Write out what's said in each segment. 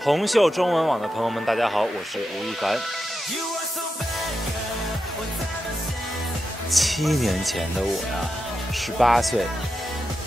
红袖中文网的朋友们，大家好，我是吴亦凡。七年前的我呀，十八岁，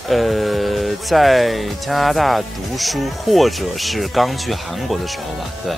呃，在加拿大读书，或者是刚去韩国的时候吧。对，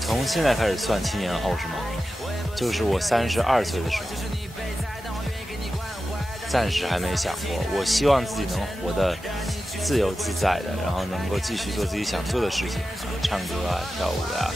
从现在开始算七年后是吗？就是我三十二岁的时候。暂时还没想过，我希望自己能活得自由自在的，然后能够继续做自己想做的事情啊，唱歌啊，跳舞啊，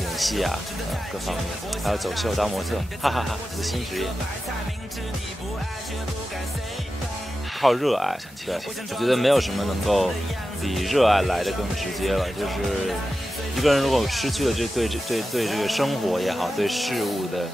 演戏啊，呃，各方面，还有走秀当模特，哈哈哈，我的新职业。靠热爱，对，我觉得没有什么能够比热爱来的更直接了。就是一个人如果失去了这对这对对这个生活也好，对事物的。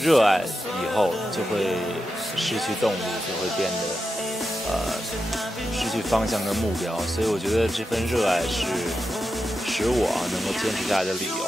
热爱以后就会失去动力，就会变得呃失去方向跟目标，所以我觉得这份热爱是使我能够坚持下来的理由。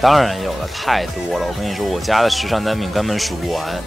当然有了，太多了。我跟你说，我家的时尚单品根本数不完，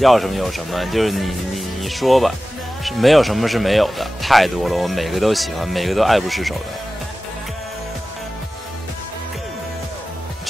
要什么有什么，就是你你你说吧，是没有什么是没有的，太多了，我每个都喜欢，每个都爱不释手的。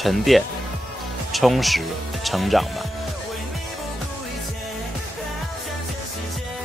沉淀、充实、成长吧。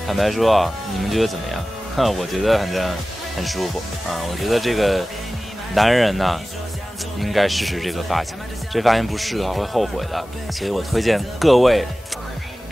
坦白说啊，你们觉得怎么样？哼，我觉得反正很舒服啊。我觉得这个男人呢，应该试试这个发型。这发型不试的话会后悔的。所以我推荐各位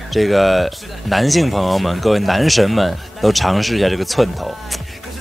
这个男性朋友们、各位男神们都尝试一下这个寸头，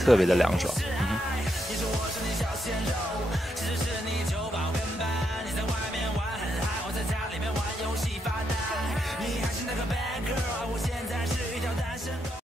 特别的凉爽。